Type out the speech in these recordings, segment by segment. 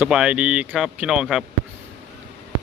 สบายดีครับพี่น้องครับ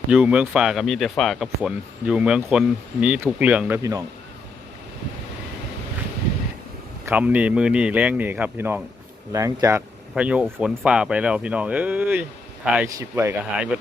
อยู่เมืองฝ่ากับมีแต่ฝ่ากับฝน อยู่เมืองคนมีทุกเรื่องเลยพี่น้องคำนี่มือนี่แรงนี่ครับ พี่น้องหลังจากพายุฝนฝ่าไปแล้วพี่น้องเอ้ยถ่ายคลิปไว้ก็หายเบิด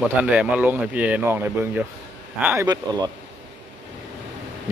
บ่ทันแดมาลงให้พี่น้องในเบิ่งอยู่หายเบิดอดหลอด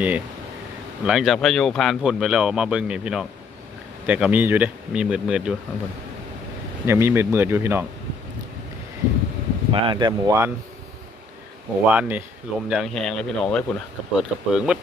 นี่ หลังจากพายุผ่านพ้นไปแล้วมาเบิ่งนี่พี่น้อง แต่ก็มีอยู่เด้ มีมืดมืดอยู่ข้างบน ยังมีมืดมืดๆอยู่พี่น้อง มาแต่เมื่อวานเมื่อวานนี่ลมยางแหงเลยพี่น้องไว้ยพุ่นะกระเปิดกระเปิงมืด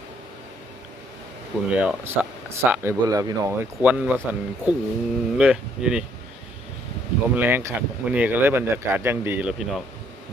พุ่นแล้วสะสะไปเบิดแล้วพี่น้องไอ้ยควันว่าสันคุ้งเลยอยู่นี่ลมแรงคักมื้อนี้ก็เลยบรรยากาศยังดีแล้วพี่น้อง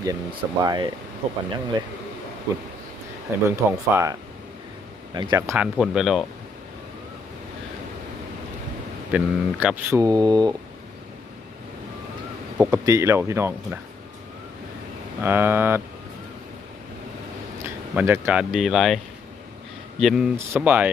เย็นสบายพวกปันยังเลยพุ่นให้เบิ่งทองฟ้า หลังจากผ่านพ้นไปแล้ว เป็นกับสู่ ปกติแล้วพี่น้องนะอ่าบรรยากาศดีไรเย็นสบาย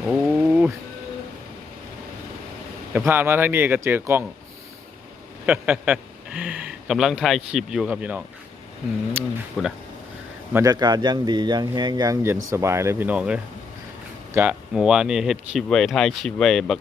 โอ้ยแต่ผ่านมาทางนี้ก็เจอกล้องกำลังถ่ายคลิปอยู่ครับพี่น้องอืมคุณนะบรรยากาศยังดียังแห้งยังเย็นสบายเลยพี่น้องเลย กะเมื่อวานนี่เฮ็ดคลิปไว้ถ่ายคลิปไว้บัก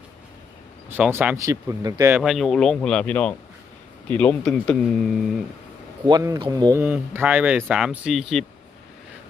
สองสามคลิปพุ่นตั้งแต่พายุลงพุ่นละพี่น้อง ที่ล้มตึงตึงๆควนของมงถ่ายไว้สามสี่คลิป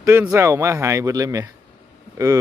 ตื่นเช้ามาหายเบิดเลยแหมเออ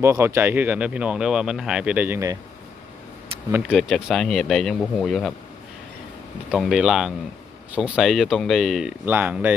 บ่เข้าใจคือกันเด้อพี่น้องเด้อว่ามันหายไปได้ยังไงมันเกิดจากสาเหตุใดยังบ่ฮู้อยู่ครับ ต้องได้ล้างสงสัยจะต้องได้ล่างได้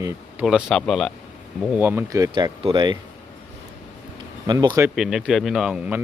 นี่โทรศัพท์แล้วล่ะบ่ฮู้ว่ามันเกิดจากตัวใด มันบ่เคยเป็นจักเทื่อพี่น้อง มัน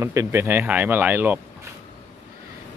มันเป็นเป็นหายหายมาหลายรอบ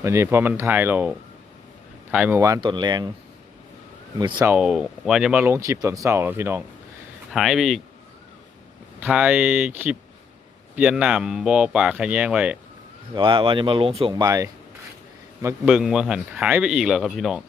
วันนี้พอมันถ่ายเราถ่ายเมื่อวานตอนแรงมือเช้าว่าจะมาลงคลิปตอนเช้าแล้วพี่น้อง หายไปอีกถ่ายคลิปเปลี่ยนหน้ำบ่อป่าขะแยงไว้แต่ว่าว่าจะมาลงส่วงบ่ายมาเบิงว่าหันหายไปอีกแล้วครับพี่น้อง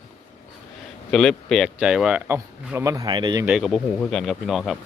ก็เลยแปลกใจว่า เอ้าแล้วมันหายได้ยังไงกับบ่ฮู้คือกันครับพี่น้องครับ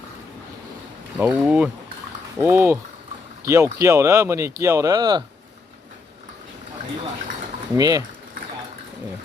โอ้ โอ้ เกี่ยวเกี่ยวเด้อมื้อนี้เกี่ยวเด้อมีเออ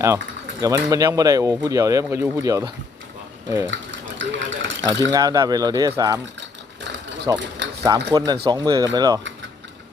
เอ้าก็มันมันยังบ่ได้โอผู้เดียวเด้มันก็อยู่ผู้เดียวตัวเออเอาทีมงานได้ไปเราเด้สามสองสามคนนั่นสองมือกันไปแล้ว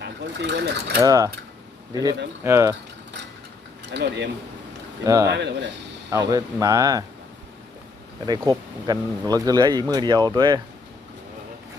สามคนสี่คนเนี่ยเออดีที่เอออันโนดเอ็มเออมาไม่เหรอวะเนี่ยเอาก็มาก็ได้ครบกันเราก็เหลืออีกมือเดียวตัวเ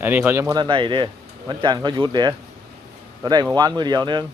อันนี้เขายังพ่ทันได้เด้วันจันทร์เขาหยุดเด้เราได้เมื่อวานมือเดียวนึง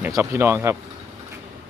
เนี่ยครับพี่น้องครับ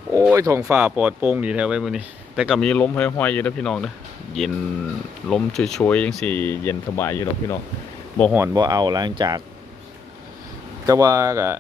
โอ้ยท้องฟ้าปลอดโปร่งดีแท้ไว้ยมือนี้ แต่ก็มีลมห้อยๆอยู่นะพี่น้องนะเย็นลมโชยๆยังสี่เย็นสบายอยู่หรอกพี่น้องบ่ห่อนบ่เอาหลังจากแต่ว่าก็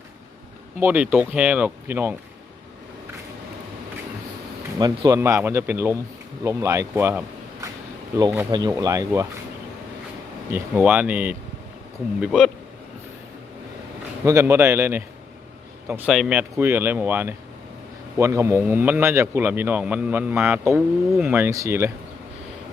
บ่ได้ตกแห้งหรอกพี่น้อง มันส่วนมากมันจะเป็นลมลมหลายกว่าครับลงกับพายุหลายกว่า นี่เมื่อวานนี่คุมไปเบิดเมื่อกันบ่ได้เลยนี่ต้องใส่แมทคุยกันเลยเมื่อวานนี่ควนขมงมันมาจากผู้หลัพี่น้องมันมันมาตู้มมาอย่างสี่เลย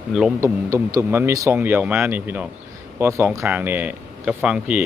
มันล้มตุ่มตุ่มตุ่มมันมีซองเดียวมานี่พี่น้องเพราะสองข้างเนี่ยก็ฟังพี่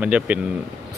มันจะเป็น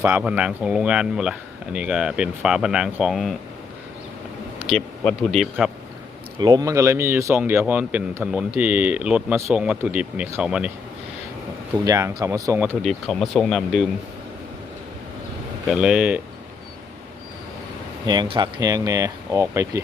ฝาผนังของโรงงานหมดละอันนี้ก็เป็นฝาผนังของเก็บวัตถุดิบครับล้มมันก็เลยมีอยู่ซองเดียวเพราะมันเป็นถนนที่รถมาส่งวัตถุดิบนี่เขามานี่ ทุกอย่างเขามาส่งวัตถุดิบเขามาส่งน้ำดื่มก็เลยแหงขักแหงแน่ออกไปพี่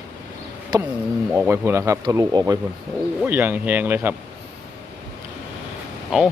ทุ่มออกไปพุ่นนะครับทะลุออกไปพุ่นโอ้ยอย่างแหงเลยครับ เอา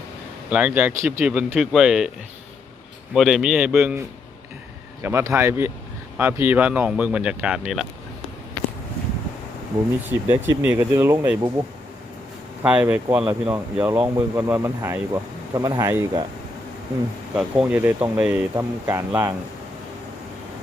หลังจากคลิปที่บันทึกไว้โมเดมีให้เบิ้งกับมาถ่ายพี่พาพี่พาน้องเบิ่งบรรยากาศนี่แหละบูมีคลิปได้คลิปนี้ก็จะลงไหนบูบูถ่ายไปก่อนละพี่น้อง เดี๋ยวลองเบิ่งก่อนว่ามันหายอีกบ่ ถ้ามันหายอีกอะอืมก็คงจะได้ต้องได้ทำการล่าง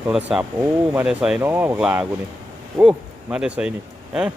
โทรศัพท์โอ้มาได้ใส่เนาะบักลากูนี่โอ้มาได้ใส่นี่เอ๊ะ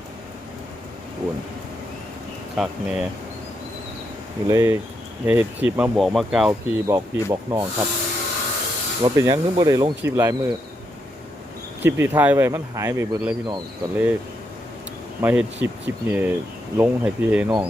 อุ่นคักแน่อยู่เลยเฮ็ดคลิปมาบอกมากล่าวพี่บอกพี่บอกน้องครับว่าเป็นหยังถึงบ่ได้ลงคลิปหลายมือคลิปที่ถ่ายไว้มันหายไปเบิดเลยพี่น้องก็เลยมาเฮ็ดคลิปคลิปนี้ลงให้พี่ให้น้อง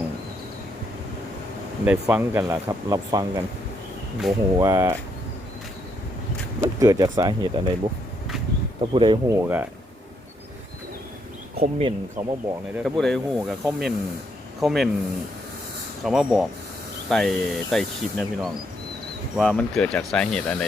ได้ฟังกันล่ะครับ รับฟังกันบ่ฮู้ว่า มันเกิดจากสาเหตุอะไรบุถ้าผู้ใดหูกะคอมเมนต์เขามาบอกหน่อยเด้อถ้าผู้ใดหูกะคอมเมนต์คอมเมนต์เขามาบอกใต้ใต้คลิปนะพี่น้อง ว่ามันเกิดจากสาเหตุอะไร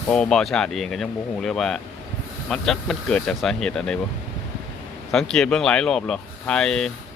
เพราะว่าเบาชาติเองก็ยังบ่ฮู้เลยว่า มันจักมันเกิดจากสาเหตุอะไรบ่สังเกตเบื้องหลายรอบหรอถ่าย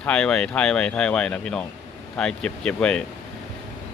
ถ่ายไว้ถ่ายไว้ถ่ายไว้นะพี่น้อง ถ่ายเก็บเก็บไว้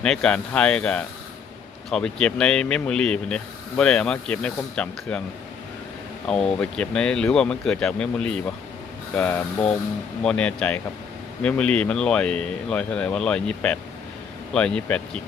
ในการถ่ายก็เขาไปเก็บในเมมโมรีพุ่นนี้บ่ได้เอามาเก็บในความจำเครื่อง เอาไปเก็บในหรือว่ามันเกิดจากเมมโมรีบ่ก็บ่บ่แน่ใจครับเมมโมรีมันร้อยร้อยเท่าไหร่ว่าร้อยยี่แปดร้อยยี่แปดกิก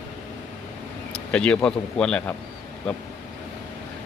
ก็เยอะพอสมควรแหละครับแบบ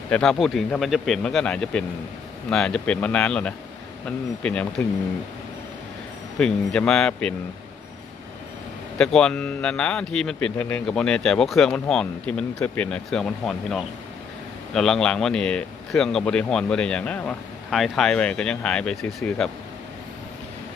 แต่ถ้าพูดถึงถ้ามันจะเปลี่ยนมันก็หนาจะเป็นหนาจะเปลี่ยนมานานแล้วนะ มันเป็นอย่างถึงเพึ่งจะมาเป็น แต่ก่อนนานๆทีมันเปลี่ยนเทอนึงกับโมเน่ใจเพราะเครื่องมันห่อนที่มันเคยเปลี่ยนนะเครื่องมันห่อนพี่น้องแล้วหลังๆว่านี่เครื่องกับบริห่อนบริอย่างนะวะทายทายไปก็ยังหายไปซื่อๆครับ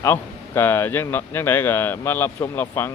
เอาก็ยังยังไดก็มารับชมรับฟัง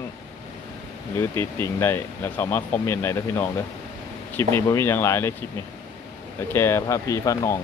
หรือติติงได้แล้วเข้ามาคอมเมนต์ได้เด้อพี่น้องเด้อคลิปนี้บ่มีหยังหลายเลยคลิปนี้แต่แค่พาพี่พาน้อง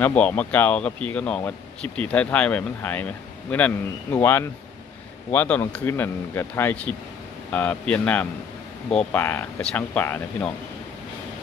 มาบอกมาเกากับพี่ก็น้องว่าคลิปที่ท้ายๆไว้มันหายไหมเมื่อนั้นเมื่อวาน ว่าตอนกลางคืนนั่นก็ถ่ายคลิปอ่าเปลี่ยนน้ำบ่อป่ากระชังป่าเนี่ยพี่น้อง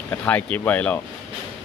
ก็ถ่ายเก็บไว้แล้ว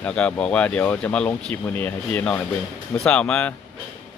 แล้วก็บอกว่าเดี๋ยวจะมาลงคลิปมือนี้ให้พี่น้องได้เบิ่งมือเช้ามา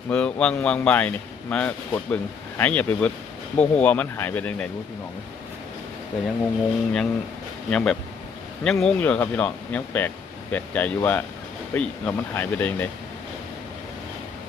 มือวางวางใบนี่มากดเบิ่งหายเงียบไปเบิดบ่ฮู้ว่ามันหายไปจังได๋รู้พี่น้องก็ยังงงๆยังยังแบบยังงงอยู่ครับพี่น้องยังแปลกแปลกใจอยู่ว่าเฮ้ยเรามันหายไปได้ยังไง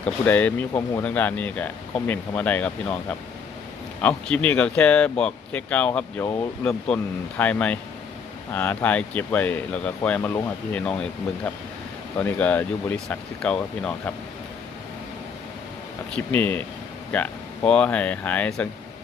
กับผู้ใดมีความรู้ทางด้านนี้ก็คอมเมนต์เข้ามาได้ครับพี่น้องครับ เอาคลิปนี้ก็แค่บอกแค่เก้าครับ เดี๋ยวเริ่มต้นถ่ายใหม่อ่าถ่ายเก็บไว้แล้วก็ค่อยมาลงให้พี่ให้น้องในเบิ่งครับ ตอนนี้ก็อยู่บริษัทคือเก่าครับพี่น้องครับคลิปนี้ก็พอให้หาย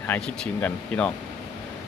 หายคิดถึงกันพี่น้อง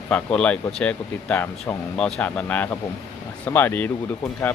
ฝากกดไลค์กดแชร์กดติดตามช่องเบาชาติบรรณาครับผมสบายดีทุกคนทุกคนครับ